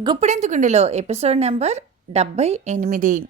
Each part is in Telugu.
గుప్పిడెంతుకుండిలో ఎపిసోడ్ నెంబర్ డెబ్బై ఎనిమిది.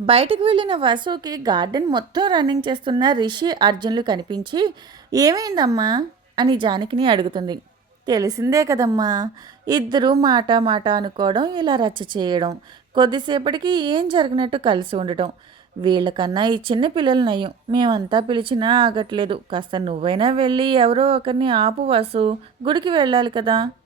బయటకు వెళ్ళిన వసుకి గార్డెన్ మొత్తం రన్నింగ్ చేస్తున్న రిషి అర్జున్లు కనిపించి ఏమైందమ్మా? అని జానకిని అడుగుతుంది. తెలిసిందే కదమ్మా ఇద్దరు మాట మాట అనుకోవడం ఇలా రచ్చ చేయడం కొద్దిసేపటికి ఏం జరిగినట్టు కలిసి ఉండటం. వీళ్ళకన్నా ఈ చిన్న పిల్లలు నయం. మేమంతా పిలిచినా ఆగట్లేదు. కాస్త నువ్వైనా వెళ్ళి ఎవరో ఒకరిని ఆపు వాసు గుడికి వెళ్ళాలి కదా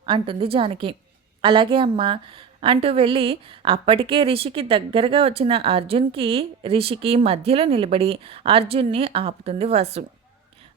అంటుంది జానకి. అలాగే అమ్మా అంటూ వెళ్ళి అప్పటికే రిషికి దగ్గరగా వచ్చిన అర్జున్కి రిషికి మధ్యలో నిలబడి అర్జున్ని ఆపుతుంది వసు.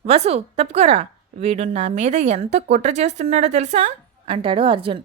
వసు తప్పుకోరా. వీడు నా మీద ఎంత కుట్ర చేస్తున్నాడో తెలుసా? అంటాడు అర్జున్.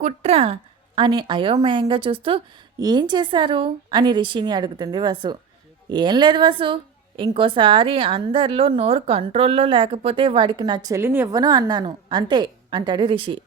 కుట్ర? అని అయోమయంగా చూస్తూ ఏం చేశారు? అని రిషిని అడుగుతుంది వసు. ఏం లేదు వసు. ఇంకోసారి అందరిలో నోరు కంట్రోల్లో లేకపోతే వాడికి నా చెల్లిని ఇవ్వను అన్నాను. అంతే అంటాడు రిషి.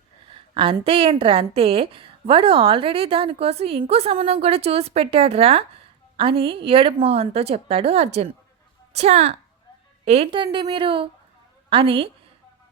అంతే ఏంట్రా అంతే. వాడు ఆల్రెడీ దానికోసం ఇంకో సంబంధం కూడా చూసి పెట్టాడురా అని ఏడుపు మొహంతో చెప్తాడు అర్జున్. ఛా ఏంటండి మీరు? అని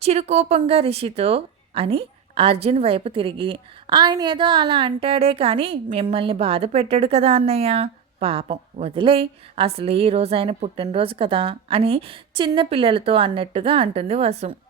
చిరుకోపంగా రిషితో అని అర్జున్ వైపు తిరిగి ఆయన ఏదో అలా అంటాడే కానీ మిమ్మల్ని బాధ పెట్టాడు కదా అన్నయ్య. పాపం వదిలే అసలు ఈ రోజు ఆయన పుట్టినరోజు కదా అని చిన్న పిల్లలతో అన్నట్టుగా అంటుంది వసు.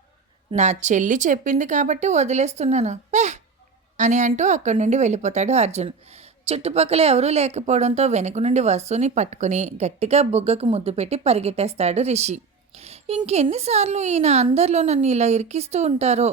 నా చెల్లి చెప్పింది కాబట్టి వదిలేస్తున్నాను. పే! అని అంటూ అక్కడి నుండి వెళ్ళిపోతాడు అర్జున్. చుట్టుపక్కల ఎవరూ లేకపోవడంతో వెనుక నుండి వస్తువుని పట్టుకుని గట్టిగా బుగ్గకు ముద్దు పెట్టి పరిగెట్టేస్తాడు రిషి. ఇంకెన్నిసార్లు ఈయన అందరిలో నన్ను ఇలా ఇరికిస్తూ ఉంటారో?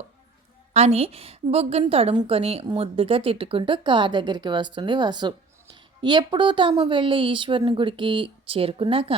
అని బుగ్గను తడుముకొని ముద్దుగా తిట్టుకుంటూ కార్ దగ్గరికి వస్తుంది వసు. ఎప్పుడూ తాము వెళ్ళే ఈశ్వరుని గుడికి చేరుకున్నాక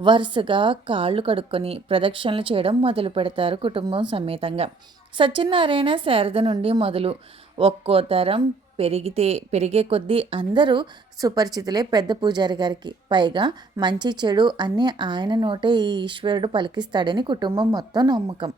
వరుసగా కాళ్ళు కడుక్కొని ప్రదక్షిణలు చేయడం మొదలు పెడతారు కుటుంబం సమేతంగా. సత్యనారాయణ శారద నుండి మొదలు ఒక్కో తరం పెరిగితే పెరిగే కొద్దీ అందరూ సుపరిచితులే పెద్ద పూజారి గారికి. పైగా మంచి చెడు అన్నీ ఆయన నోటే ఈ ఈశ్వరుడు పలికిస్తాడని కుటుంబం మొత్తం నమ్మకం.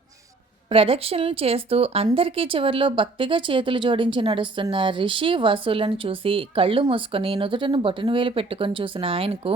ప్రదక్షిణలు చేస్తూ అందరికీ చివరిలో భక్తిగా చేతులు జోడించి నడుస్తున్న రిషి వసూలను చూసి కళ్ళు మూసుకొని నుదుటను బొటనవేలు పెట్టుకొని చూసిన ఆయనకు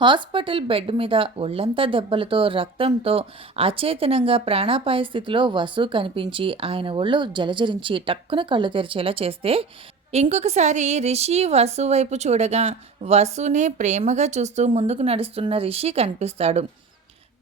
హాస్పిటల్ బెడ్ మీద ఒళ్ళంతా దెబ్బలతో రక్తంతో అచేతనంగా ప్రాణాపాయ స్థితిలో వసు కనిపించి ఆయన ఒళ్ళు జలజరించి టక్కున కళ్ళు తెరిచేలా చేస్తే ఇంకొకసారి రిషి వసు వైపు చూడగా వసునే ప్రేమగా చూస్తూ ముందుకు నడుస్తున్న రిషి కనిపిస్తాడు.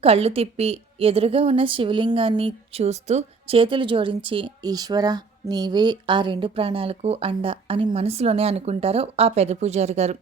కళ్ళు తిప్పి ఎదురుగా ఉన్న శివలింగాన్ని చూస్తూ చేతులు జోడించి ఈశ్వర నీవే ఆ రెండు ప్రాణాలకు అండ అని మనసులోనే అనుకుంటారో ఆ పెద్ద పూజారి గారు.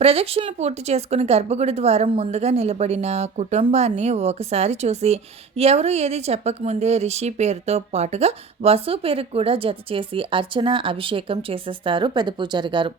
ప్రదక్షిణలు పూర్తి చేసుకుని గర్భగుడి ద్వారం ముందుగా నిలబడిన కుటుంబాన్ని ఒకసారి చూసి ఎవరు ఏది చెప్పకముందే రిషి పేరుతో పాటుగా వసు పేరు కూడా జత చేసి అర్చన అభిషేకం చేసేస్తారు పెద్ద పూజారి గారు.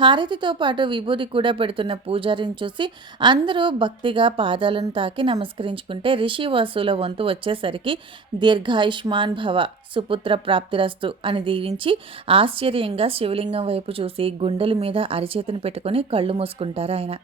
హారతితో పాటు విభూది కూడా పెడుతున్న పూజారిని చూసి అందరూ భక్తిగా పాదాలను తాకి నమస్కరించుకుంటే రిషివాసుల వంతు వచ్చేసరికి దీర్ఘాయుష్మాన్ భవ సుపుత్ర ప్రాప్తిరస్తు అని దీవించి ఆశ్చర్యంగా శివలింగం వైపు చూసి గుండెల మీద అరిచేతిని పెట్టుకుని కళ్ళు మూసుకుంటారు ఆయన.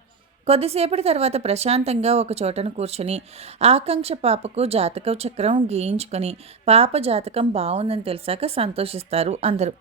కొద్దిసేపటి తర్వాత ప్రశాంతంగా ఒక చోటను కూర్చొని ఆకాంక్ష పాపకు జాతక చక్రం గీయించుకొని పాప జాతకం బాగుందని తెలిసాక సంతోషిస్తారు అందరూ.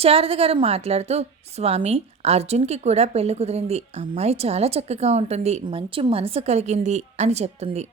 శారద గారు మాట్లాడుతూ స్వామి అర్జున్కి కూడా పెళ్ళి కుదిరింది. అమ్మాయి చాలా చక్కగా ఉంటుంది. మంచి మనసు కలిగింది అని చెప్తుంది.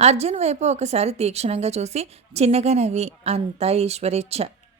అర్జున్ వైపు ఒకసారి తీక్షణంగా చూసి చిన్నగా నవ్వి అంతా ఈశ్వరేచ్ఛ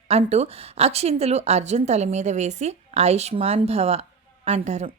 అంటూ అక్షింతలు అర్జున్ తల మీద వేసి ఆయుష్మాన్ భవ అంటారు.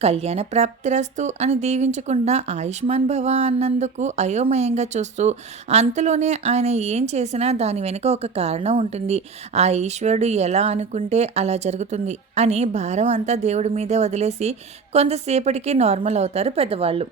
కళ్యాణ ప్రాప్తిరస్తు అని దీవించకుండా ఆయుష్మాన్ భవ అన్నందుకు అయోమయంగా చూస్తూ అంతలోనే ఆయన ఏం చేసినా దాని వెనుక ఒక కారణం ఉంటుంది. ఆ ఈశ్వరుడు ఎలా అనుకుంటే అలా జరుగుతుంది అని భారం అంతా దేవుడి మీదే వదిలేసి కొంతసేపటికి నార్మల్ అవుతారు పెద్దవాళ్ళు.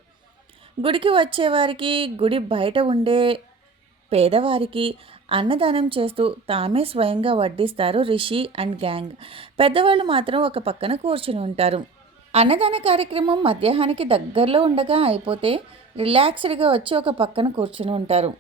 గుడికి వచ్చేవారికి గుడి బయట ఉండే పేదవారికి అన్నదానం చేస్తూ తామే స్వయంగా వడ్డిస్తారు రిషి అండ్ గ్యాంగ్. పెద్దవాళ్ళు మాత్రం ఒక పక్కన కూర్చుని ఉంటారు. అన్నదాన కార్యక్రమం మధ్యాహ్నానికి దగ్గరలో ఉండగా అయిపోతే రిలాక్స్డ్గా వచ్చి ఒక పక్కన కూర్చుని ఉంటారు.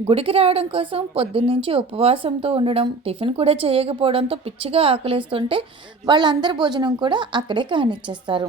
గుడికి రావడం కోసం పొద్దున్నుంచి ఉపవాసంతో ఉండడం టిఫిన్ కూడా చేయకపోవడంతో పిచ్చిగా ఆకలేస్తుంటే వాళ్ళందరి భోజనం కూడా అక్కడే కానిచ్చేస్తారు.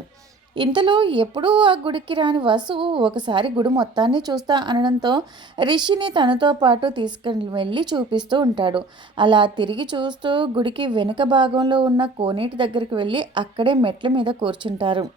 ఇంతలో ఎప్పుడూ ఆ గుడికి రాని వసువు ఒకసారి గుడి మొత్తాన్ని చూస్తా అనడంతో రిషిని తనతో పాటు తీసుకుని వెళ్ళి చూపిస్తూ ఉంటాడు. అలా తిరిగి చూస్తూ గుడికి వెనుక భాగంలో ఉన్న కోనేటి దగ్గరికి వెళ్ళి అక్కడే మెట్ల మీద కూర్చుంటారు.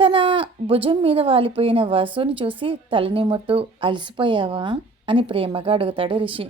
తన భుజం మీద వాలిపోయిన వసుని చూసి తలనిమట్టు అలసిపోయావా? అని ప్రేమగా అడుగుతాడు రిషి.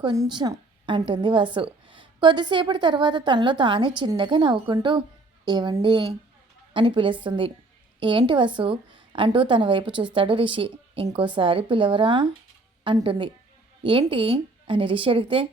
కొంచెం అంటుంది వసు కొద్దిసేపటి తర్వాత తనలో తానే చిన్నగా నవ్వుకుంటూ ఏవండి అని పిలుస్తుంది. ఏంటి వసు? అంటూ తన వైపు చూస్తాడు రిషి. ఇంకోసారి పిలవరా? అంటుంది. ఏంటి? అని రిషి అడిగితే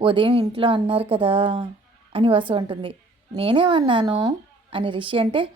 ఉదయం ఇంట్లో అన్నారు కదా అని వసు అంటుంది. నేనేమన్నాను? అని రిషి అంటే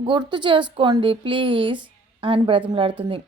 గుర్తు చేసుకోండి ప్లీజ్ అని బ్రతిమలాడుతుంది.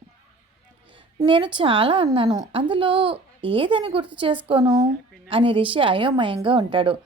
నేను చాలా అన్నాను. అందులో ఏదని గుర్తు చేసుకోను? అని రిషి అయోమయంగా ఉంటాడు.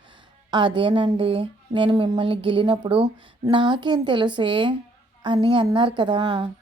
అదేనండి. నేను మిమ్మల్ని గెలినప్పుడు నాకేం తెలుసే? అని అన్నారు కదా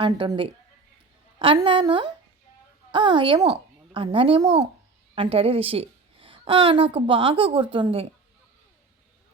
అంటుంది. అన్నాను? ఏమో. అన్నానేమో అంటాడు రిషి. నాకు బాగా గుర్తుంది.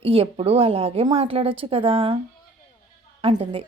ఎప్పుడు అలాగే మాట్లాడొచ్చు కదా అంటుంది.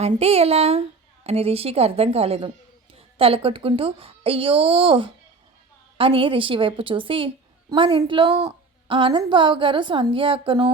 అంటే ఎలా? అని రిషికి అర్థం కాలేదు. తల కొట్టుకుంటూ అయ్యో! అని రిషి వైపు చూసి మన ఇంట్లో ఆనంద్ బావ గారు సంధ్య అక్కను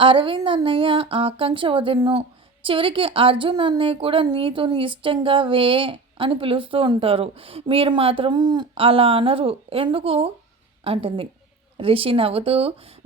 అరవింద్ అన్నయ్య ఆకాంక్ష వదిన్ను చివరికి అర్జున్ అన్నయ్య కూడా నీతోని ఇష్టంగా వే అని పిలుస్తూ ఉంటారు. మీరు మాత్రం అలా అనరు. ఎందుకు? అంటుంది. రిషి నవ్వుతూ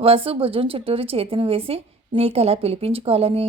వసు భుజం చుట్టూరు చేతిని వేసి నీకు అలా పిలిపించుకోవాలని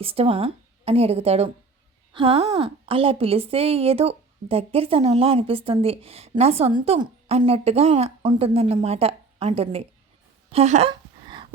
ఇష్టమా? అని అడుగుతాడు. హా అలా పిలిస్తే ఏదో దగ్గరతనంలా అనిపిస్తుంది. నా సొంతం అన్నట్టుగా ఉంటుందన్నమాట అంటుంది.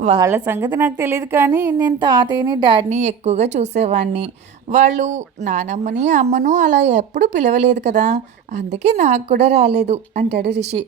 వాళ్ళ సంగతి నాకు తెలియదు కానీ నేను తాతయ్యని డాడీని ఎక్కువగా చూసేవాడిని వాళ్ళు నానమ్మని అమ్మను అలా ఎప్పుడు పిలవలేదు కదా అందుకే నాకు కూడా రాలేదు అంటాడు రిషి.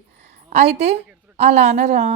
అయితే అలా అనరా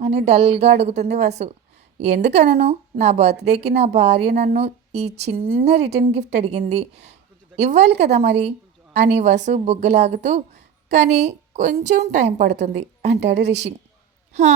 అని డల్గా అడుగుతుంది వసు. ఎందుకనను? నా బర్త్డేకి నా భార్య నన్ను ఈ చిన్న రిటర్న్ గిఫ్ట్ అడిగింది. ఇవ్వాలి కదా మరి? అని వసు బుగ్గలాగుతూ కానీ కొంచెం టైం పడుతుంది అంటాడు రిషి. హా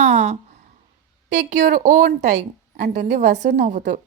టేక్ యువర్ ఓన్ టైం అంటుంది వసు నవ్వుతూ.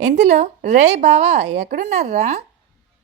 ఇందులో రే బావా ఎక్కడున్నారా?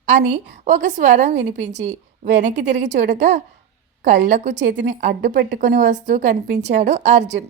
అని ఒక స్వరం వినిపించి వెనక్కి తిరిగి చూడగా కళ్ళకు చేతిని అడ్డు పెట్టుకొని వస్తూ కనిపించాడు అర్జున్.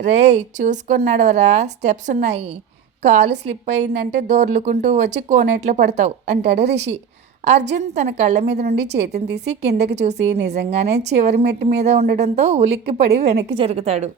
రేయ్ చూసుకున్నాడవరా స్టెప్స్ ఉన్నాయి. కాలు స్లిప్ అయిందంటే దోర్లుకుంటూ వచ్చి కోనేట్లో పడతావు అంటాడు రిషి. అర్జున్ తన కళ్ళ మీద నుండి చేతిని తీసి కిందకి చూసి నిజంగానే చివరి మెట్టు మీద ఉండడంతో ఉలిక్కిపడి వెనక్కి జరుగుతాడు.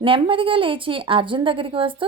నెమ్మదిగా లేచి అర్జున్ దగ్గరికి వస్తూ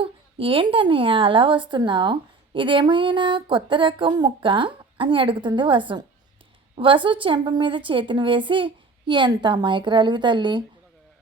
ఏంటన్నయ్య అలా వస్తున్నావు? ఇదేమైనా కొత్త రకం ముక్క? అని అడుగుతుంది వసు. వసు చెంప మీద చేతిని వేసి ఎంత అమాయకురాలివి తల్లి!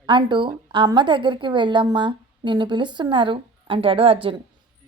అంటూ అమ్మ దగ్గరికి వెళ్ళమ్మా నిన్ను పిలుస్తున్నారు అంటాడు అర్జున్.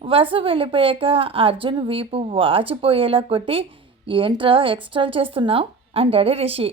వసు వెళ్ళిపోయాక అర్జున్ వీపు వాచిపోయేలా కొట్టి ఏంట్రా ఎక్స్ట్రాలు చేస్తున్నావు? అంటాడు రిషి.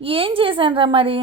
ఏం చేశానురా మరి?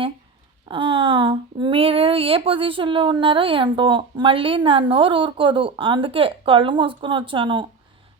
మీరు ఏ పొజిషన్లో ఉన్నారో ఏంటో మళ్ళీ నా నోరు ఊరుకోదు. అందుకే కళ్ళు మూసుకొని వచ్చాను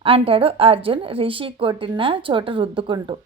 అంటాడు అర్జున్ రిషి కొట్టిన చోట రుద్దుకుంటూ.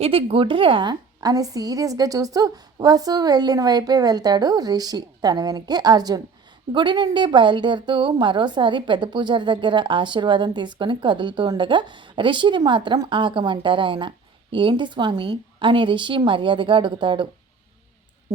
ఇది గుడ్రా? అని సీరియస్గా చూస్తూ వసు వెళ్ళిన వైపే వెళ్తాడు రిషి. తన వెనకే అర్జున్. గుడి నుండి బయలుదేరుతూ మరోసారి పెద్ద పూజారి దగ్గర ఆశీర్వాదం తీసుకొని కదులుతూ ఉండగా రిషిని మాత్రం ఆకమంటారు ఆయన. ఏంటి స్వామి? అని రిషి మర్యాదగా అడుగుతాడు.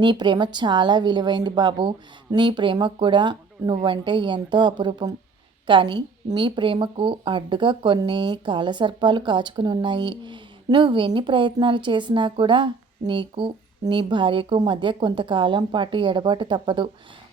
నీ ప్రేమ చాలా విలువైంది బాబు. నీ ప్రేమకు కూడా నువ్వంటే ఎంతో అపురూపం. కానీ మీ ప్రేమకు అడ్డుగా కొన్ని కాలసర్పాలు కాచుకుని ఉన్నాయి. నువ్వెన్ని ప్రయత్నాలు చేసినా కూడా నీకు నీ భార్యకు మధ్య కొంతకాలం పాటు ఎడబాటు తప్పదు.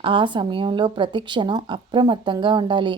ఆ సమయంలో ప్రతి క్షణం అప్రమత్తంగా ఉండాలి.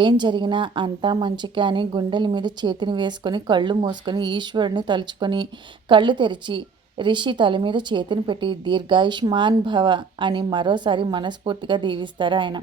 ఏం జరిగినా అంతా మంచికే అని గుండెల మీద చేతిని వేసుకొని కళ్ళు మూసుకొని ఈశ్వరుని తలుచుకొని కళ్ళు తెరిచి రిషి తల మీద చేతిని పెట్టి దీర్ఘాయుష్మాన్ భవ అని మరోసారి మనస్ఫూర్తిగా దీవిస్తారు ఆయన.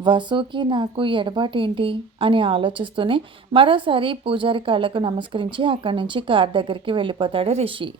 వసుకి నాకు ఎడబాటు ఏంటి? అని ఆలోచిస్తూనే మరోసారి పూజారి కాళ్ళకు నమస్కరించి అక్కడి నుంచి కార్ దగ్గరికి వెళ్ళిపోతాడు రిషి.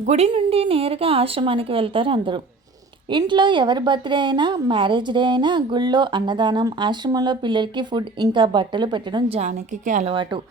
గుడి నుండి నేరుగా ఆశ్రమానికి వెళ్తారు అందరూ. ఇంట్లో ఎవరి బర్త్డే అయినా మ్యారేజ్ డే అయినా గుళ్ళో అన్నదానం ఆశ్రమంలో పిల్లలకి ఫుడ్ ఇంకా బట్టలు పెట్టడం జానకికి అలవాటు.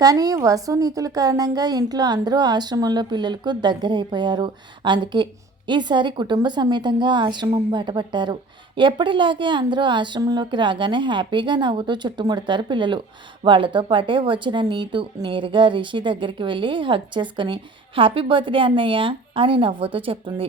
కానీ వసు నీతుల కారణంగా ఇంట్లో అందరూ ఆశ్రమంలో పిల్లలకు దగ్గరైపోయారు. అందుకే ఈసారి కుటుంబ సమేతంగా ఆశ్రమం బాటపట్టారు. ఎప్పటిలాగే అందరూ ఆశ్రమంలోకి రాగానే హ్యాపీగా నవ్వుతూ చుట్టుముడతారు పిల్లలు. వాళ్ళతో పాటే వచ్చిన నీతు నేరుగా రిషి దగ్గరికి వెళ్ళి హగ్ చేసుకుని హ్యాపీ బర్త్డే అన్నయ్య అని నవ్వుతూ చెప్తుంది.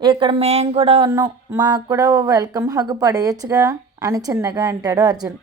ఇక్కడ మేము కూడా ఉన్నాం. మాకు కూడా ఓ వెల్కమ్ హగ్ పడేయచ్చుగా అని చిన్నగా అంటాడు అర్జున్.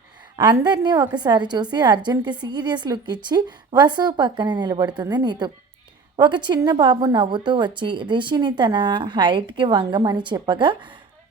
అందరినీ ఒకసారి చూసి అర్జున్కి సీరియస్ లుక్ ఇచ్చి వసు పక్కన నిలబడుతుంది నీతు. ఒక చిన్న బాబు నవ్వుతూ వచ్చి రిషిని తన హైట్కి వంగమని చెప్పగా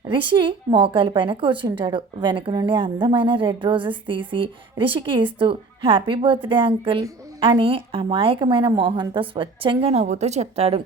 రిషి మోకాలి పైన కూర్చుంటాడు. వెనక నుండి అందమైన రెడ్ రోజెస్ తీసి రిషికి ఇస్తూ హ్యాపీ బర్త్డే అంకుల్ అని అమాయకమైన మోహన్తో స్వచ్ఛంగా నవ్వుతూ చెప్తాడు.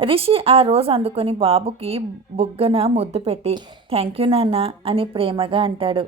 రిషి ఆ రోజు అందుకొని బాబుకి బుగ్గన ముద్దు పెట్టి థ్యాంక్ యూ నాన్న అని ప్రేమగా అంటాడు.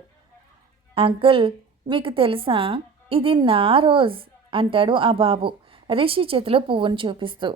అంకుల్ మీకు తెలుసా? ఇది నా రోజ్ అంటాడు ఆ బాబు రిషి చేతిలో పువ్వును చూపిస్తూ.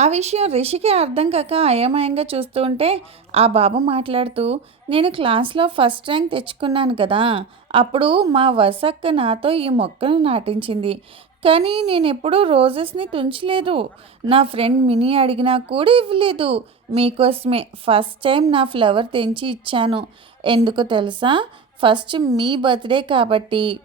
ఆ విషయం రిషికి అర్థం కాక అయోమయంగా చూస్తూ ఉంటే ఆ బాబు మాట్లాడుతూ నేను క్లాస్లో ఫస్ట్ ర్యాంక్ తెచ్చుకున్నాను కదా అప్పుడు మా వసక్క నాతో ఈ మొక్కను నాటించింది. కానీ నేను ఎప్పుడూ రోజెస్ని తుంచలేదు. నా ఫ్రెండ్ మినీ అడిగినా కూడా ఇవ్వలేదు. మీకోసమే ఫస్ట్ టైం నా ఫ్లవర్ తెంచి ఇచ్చాను. ఎందుకో తెలుసా? ఫస్ట్ మీ బర్త్డే కాబట్టి.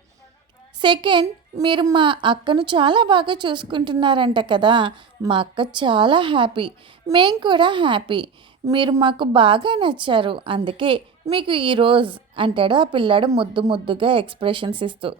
సెకండ్ మీరు మా అక్కను చాలా బాగా చూసుకుంటున్నారంట కదా. మా అక్క చాలా హ్యాపీ. మేం కూడా హ్యాపీ. మీరు మాకు బాగా నచ్చారు. అందుకే మీకు ఈరోజు అంటాడు ఆ పిల్లాడు ముద్దు ముద్దుగా ఎక్స్ప్రెషన్స్ ఇస్తూ.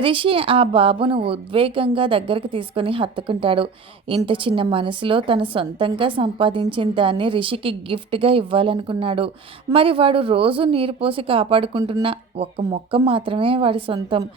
రిషి ఆ బాబును ఉద్వేగంగా దగ్గరకు తీసుకొని హత్తుకుంటాడు. ఇంత చిన్న మనసులో తను సొంతంగా సంపాదించిన దాన్ని రిషికి గిఫ్ట్గా ఇవ్వాలనుకున్నాడు. మరి వాడు రోజు నీరు పోసి కాపాడుకుంటున్న ఒక్క మొక్క మాత్రమే వాడి సొంతం.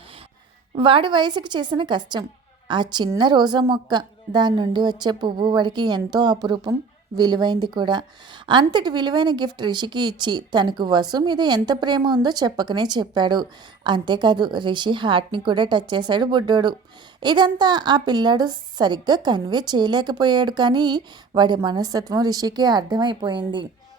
వాడి వయసుకి చేసిన కష్టం. ఆ చిన్న రోజా మొక్క దాని నుండి వచ్చే పువ్వు వాడికి ఎంతో అపురూపం. విలువైంది కూడా. అంతటి విలువైన గిఫ్ట్ రిషికి ఇచ్చి తనకు వసు మీద ఎంత ప్రేమ ఉందో చెప్పకనే చెప్పాడు. అంతేకాదు రిషి హార్ట్ని కూడా టచ్ చేశాడు బుడ్డోడు. ఇదంతా ఆ పిల్లాడు సరిగ్గా కన్వే చేయలేకపోయాడు కానీ వాడి మనస్తత్వం రిషికి అర్థమైపోయింది.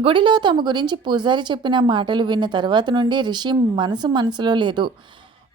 గుడిలో తమ గురించి పూజారి చెప్పిన మాటలు విన్న తర్వాత నుండి రిషి మనసు మనసులో లేదు.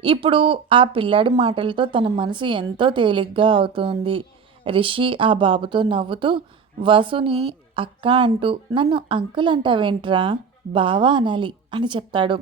ఇప్పుడు ఆ పిల్లాడి మాటలతో తన మనసు ఎంతో తేలిగ్గా అవుతుంది. రిషి ఆ బాబుతో నవ్వుతూ వసుని అక్క అంటూ నన్ను అంకుల్ అంటావేంట్రా బావా అనాలి అని చెప్తాడు.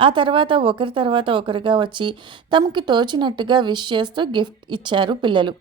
ఆ తర్వాత ఒకరి తర్వాత ఒకరిగా వచ్చి తమకి తోచినట్టుగా విష్ చేస్తూ గిఫ్ట్ ఇచ్చారు పిల్లలు.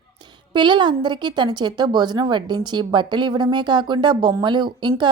పిల్లలందరికీ తన చేత్తో భోజనం వడ్డించి బట్టలు ఇవ్వడమే కాకుండా బొమ్మలు ఇంకా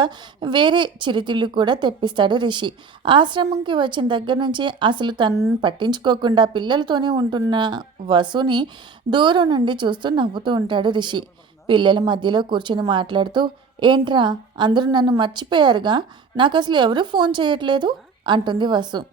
వేరే చిరుతిళ్ళు కూడా తెప్పిస్తాడు రిషి. ఆశ్రమంకి వచ్చిన దగ్గర నుంచి అసలు తనను పట్టించుకోకుండా పిల్లలతోనే ఉంటున్న వసుని దూరం నుండి చూస్తూ నవ్వుతూ ఉంటాడు రిషి. పిల్లల మధ్యలో కూర్చొని మాట్లాడుతూ ఏంట్రా అందరూ నన్ను మర్చిపోయారుగా? నాకు అసలు ఎవరు ఫోన్ చేయట్లేదు? అంటుంది వసు.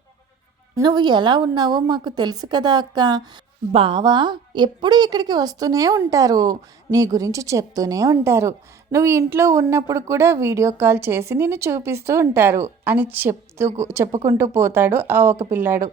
నువ్వు ఎలా ఉన్నావో మాకు తెలుసు కదా అక్క. బావా ఎప్పుడు ఇక్కడికి వస్తూనే ఉంటారు. నీ గురించి చెప్తూనే ఉంటారు. నువ్వు ఇంట్లో ఉన్నప్పుడు కూడా వీడియో కాల్ చేసి నిన్ను చూపిస్తూ ఉంటారు అని చెప్తూ చెప్పుకుంటూ పోతాడు ఆ ఒక పిల్లాడు.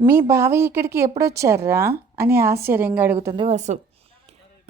మీ బావ ఇక్కడికి ఎప్పుడు వచ్చారా అని ఆశ్చర్యంగా అడుగుతుంది వసు.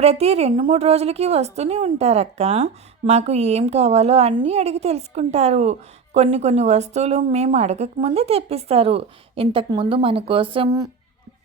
ప్రతి రెండు మూడు రోజులకి వస్తూనే ఉంటారక్క. మాకు ఏం కావాలో అన్నీ అడిగి తెలుసుకుంటారు. కొన్ని కొన్ని వస్తువులు మేము అడగకముందే తెప్పిస్తారు. ఇంతకుముందు మన కోసం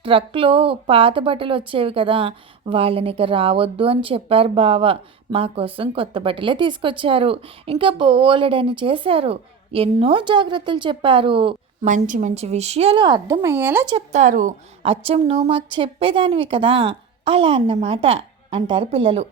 ట్రక్లో పాత బట్టలు వచ్చేవి కదా. వాళ్ళని ఇక రావద్దు అని చెప్పారు బావ. మా కోసం కొత్త బట్టలే తీసుకొచ్చారు. ఇంకా బోలెడని చేశారు. ఎన్నో జాగ్రత్తలు చెప్పారు. మంచి మంచి విషయాలు అర్థమయ్యేలా చెప్తారు. అచ్చం నువ్వు మాకు చెప్పేదానివి కదా. అలా అన్నమాట. అంటారు పిల్లలు.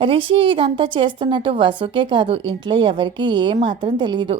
రిషి ఇదంతా చేస్తున్నట్టు వసుకే కాదు. ఇంట్లో ఎవరికి ఏమాత్రం తెలియదు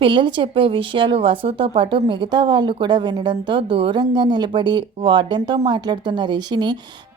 పిల్లలు చెప్పే విషయాలు వసుతో పాటు మిగతా వాళ్ళు కూడా వినడంతో దూరంగా నిలబడి వార్డెన్తో మాట్లాడుతున్న రిషిని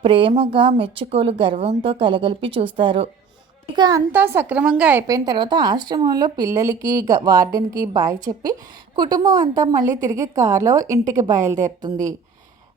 ప్రేమగా మెచ్చుకోలు గర్వంతో కలగలిపి చూస్తారు. ఇక అంతా సక్రమంగా అయిపోయిన తర్వాత ఆశ్రమంలో పిల్లలకి వార్డెన్కి బాయ్ చెప్పి కుటుంబం అంతా మళ్ళీ తిరిగి కారులో ఇంటికి బయలుదేరుతుంది.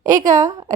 ఇక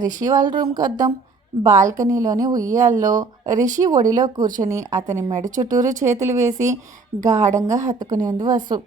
రిషి వాళ్ళ రూమ్కి వద్దాం. బాల్కనీలోని ఉయ్యాల్లో రిషి ఒడిలో కూర్చొని అతని మెడ చుట్టూరు చేతులు వేసి గాఢంగా హత్తుకునేందు వసు.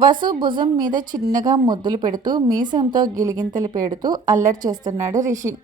వసు భుజం మీద చిన్నగా ముద్దులు పెడుతూ మీసంతో గిలిగింతలు పెడుతూ అల్లరి చేస్తున్నాడు రిషి.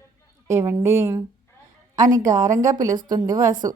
ఏవండి? అని గారంగా పిలుస్తుంది వసు.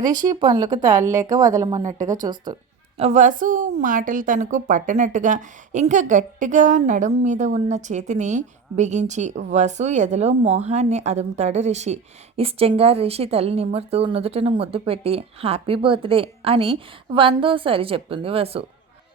రిషి పనులకు తాళలేక వదలమన్నట్టుగా చూస్తూ వసు మాటలు తనకు పట్టనట్టుగా ఇంకా గట్టిగా నడుం మీద ఉన్న చేతిని బిగించి వసు ఎదలో మోహాన్ని అదుముతాడు రిషి. ఇష్టంగా రిషి తల్లి నిమురుతూ నుదుటను ముద్దు పెట్టి హ్యాపీ బర్త్డే అని వందోసారి చెప్తుంది వసు.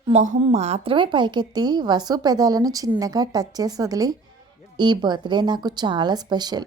మొహం మాత్రమే పైకెత్తి వసు పెదాలను చిన్నగా టచ్ చేసి వదిలి ఈ బర్త్డే నాకు చాలా స్పెషల్.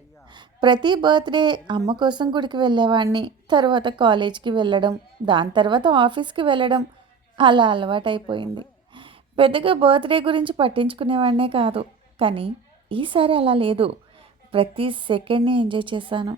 ప్రతి బర్త్డే అమ్మ కోసం గుడికి వెళ్ళేవాడిని తర్వాత కాలేజ్కి వెళ్ళడం దాని తర్వాత ఆఫీస్కి వెళ్ళడం అలా అలవాటైపోయింది. పెద్దగా బర్త్డే గురించి పట్టించుకునేవాడినే కాదు. కానీ ఈసారి అలా లేదు. ప్రతి సెకండ్ని ఎంజాయ్ చేశాను.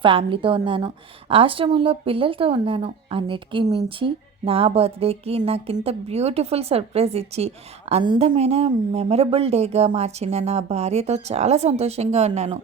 ఫ్యామిలీతో ఉన్నాను. ఆశ్రమంలో పిల్లలతో ఉన్నాను. అన్నిటికీ మించి నా బర్త్డేకి నాకు ఇంత బ్యూటిఫుల్ సర్ప్రైజ్ ఇచ్చి అందమైన మెమరబుల్ డేగా మార్చిన నా భార్యతో చాలా సంతోషంగా ఉన్నాను.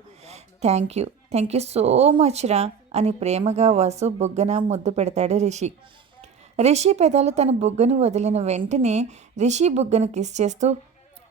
Thank you. Thank you so much రా అని ప్రేమగా వసు బుగ్గన ముద్దు పెడతాడు రిషి. రిషి పెదాలు తన బుగ్గను వదిలిన వెంటనే రిషి బుగ్గను కిస్ చేస్తూ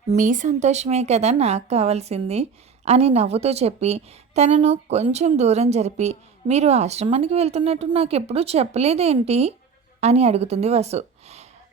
మీ సంతోషమే కదా నాకు కావాల్సింది అని నవ్వుతూ చెప్పి తనను కొంచెం దూరం జరిపి మీరు ఆశ్రమానికి వెళ్తున్నట్టు నాకు ఎప్పుడూ చెప్పలేదేంటి? అని అడుగుతుంది వసు.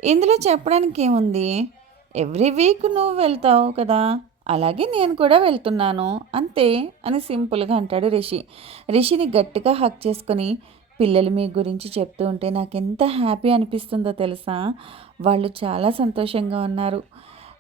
ఇందులో చెప్పడానికి ఏముంది? ఎవ్రీ వీక్ నువ్వు వెళ్తావు కదా అలాగే నేను కూడా వెళ్తున్నాను అంతే అని సింపుల్గా అంటాడు రిషి. రిషిని గట్టిగా హక్ చేసుకొని పిల్లలు మీ గురించి చెప్తూ ఉంటే నాకు ఎంత హ్యాపీ అనిపిస్తుందో తెలుసా? వాళ్ళు చాలా సంతోషంగా ఉన్నారు.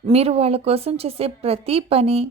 మీరు వాళ్ళ కోసం చేసే ప్రతి పని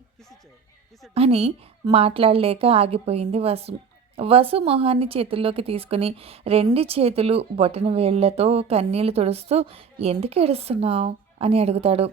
అని మాట్లాడలేక ఆగిపోయింది వసు. వసు మొహాన్ని చేతుల్లోకి తీసుకుని రెండు చేతులు బొటన వేళ్ళతో కన్నీళ్ళు తుడుస్తూ ఎందుకు ఏడుస్తున్నావు? అని అడుగుతాడు.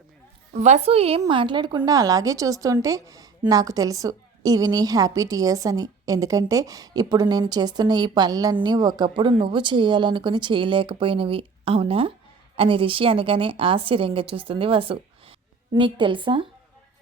వసు ఏం మాట్లాడకుండా అలాగే చూస్తుంటే నాకు తెలుసు. ఇవి నీ హ్యాపీ టీయర్స్ అని. ఎందుకంటే ఇప్పుడు నేను చేస్తున్న ఈ పనులన్నీ ఒకప్పుడు నువ్వు చేయాలనుకుని చేయలేకపోయినవి. అవునా? అని రిషి అనగానే ఆశ్చర్యంగా చూస్తుంది వసు. నీకు తెలుసా?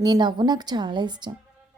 నీ నవ్వు నాకు చాలా ఇష్టం.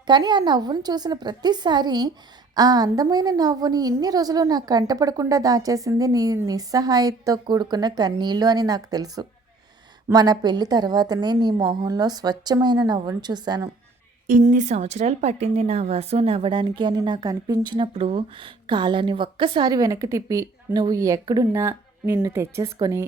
కానీ ఆ నవ్వును చూసిన ప్రతిసారి ఆ అందమైన నవ్వుని ఇన్ని రోజులు నాకు కంటపడకుండా దాచేసింది నీ నిస్సహాయంతో కూడుకున్న కన్నీళ్ళు అని నాకు తెలుసు. మన పెళ్ళి తర్వాతనే నీ మొహంలో స్వచ్ఛమైన నవ్వును చూశాను. ఇన్ని సంవత్సరాలు పట్టింది నా వసు నవ్వడానికి అని నాకు అనిపించినప్పుడు కాలాన్ని ఒక్కసారి వెనక్కి తిప్పి నువ్వు ఎక్కడున్నా నిన్ను తెచ్చేసుకొని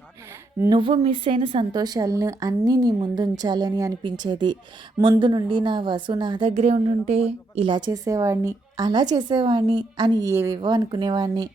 నువ్వు మిస్ అయిన సంతోషాలను అన్నీ నీ ముందు ఉంచాలని అనిపించేది. ముందు నుండి నా వసు నా దగ్గరే ఉండుంటే ఇలా చేసేవాడిని అలా చేసేవాడిని అని ఏవేవో అనుకునేవాడిని.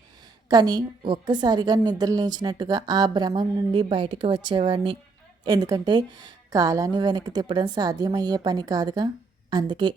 కానీ ఒక్కసారిగా నిద్ర లేచినట్టుగా ఆ భ్రమం నుండి బయటికి వచ్చేవాడిని. ఎందుకంటే కాలాన్ని వెనక్కి తిప్పడం సాధ్యమయ్యే పని కాదుగా. అందుకే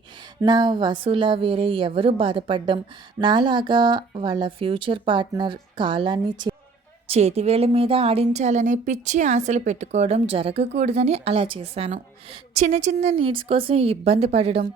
నా వసూల వేరే ఎవరు బాధపడడం నాలాగా వాళ్ళ ఫ్యూచర్ పార్ట్నర్ కాలాన్ని చేతివేళ్ళ మీద ఆడించాలనే పిచ్చి ఆశలు పెట్టుకోవడం జరగకూడదని అలా చేశాను. చిన్న చిన్న నీడ్స్ కోసం ఇబ్బంది పడడం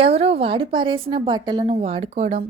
ఎవరో వాడి పారేసిన బట్టలను వాడుకోవడం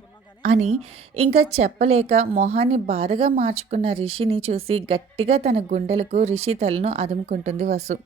అని ఇంకా చెప్పలేక మొహాన్ని బాధగా మార్చుకున్న రిషిని చూసి గట్టిగా తన గుండెలకు రిషి తలను అదుముకుంటుంది వసు.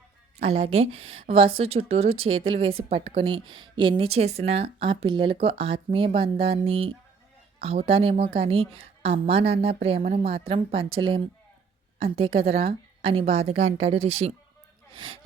అలాగే వసు చుట్టూరు చేతులు వేసి పట్టుకొని ఎన్ని చేసినా ఆ పిల్లలకు ఆత్మీయ బంధాన్ని అవుతానేమో కానీ అమ్మా నాన్న ప్రేమను మాత్రం పంచలేం. అంతే కదరా? అని బాధగా అంటాడు రిషి.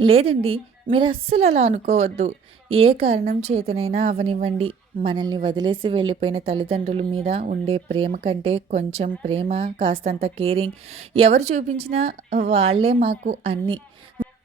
లేదండి మీరు అస్సలు అలా అనుకోవద్దు. ఏ కారణం చేతనైనా అవనివ్వండి. మనల్ని వదిలేసి వెళ్ళిపోయిన తల్లిదండ్రుల మీద ఉండే ప్రేమ కంటే కొంచెం ప్రేమ కాస్తంత కేరింగ్ ఎవరు చూపించినా వాళ్ళే మాకు అన్నీ.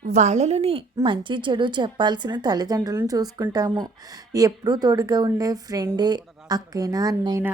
వాళ్ళలోని మంచి చెడు చెప్పాల్సిన తల్లిదండ్రులను చూసుకుంటాము. ఎప్పుడూ తోడుగా ఉండే ఫ్రెండే అక్కైనా అన్నైనా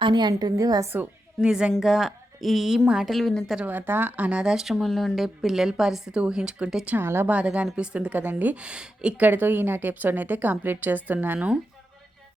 అని అంటుంది వాసు. నిజంగా ఈ మాటలు విన్న తర్వాత అనాథాశ్రమంలో ఉండే పిల్లల పరిస్థితి ఊహించుకుంటే చాలా బాధగా అనిపిస్తుంది కదండి. ఇక్కడితో ఈనాటి ఎపిసోడ్ అయితే కంప్లీట్ చేస్తున్నాను.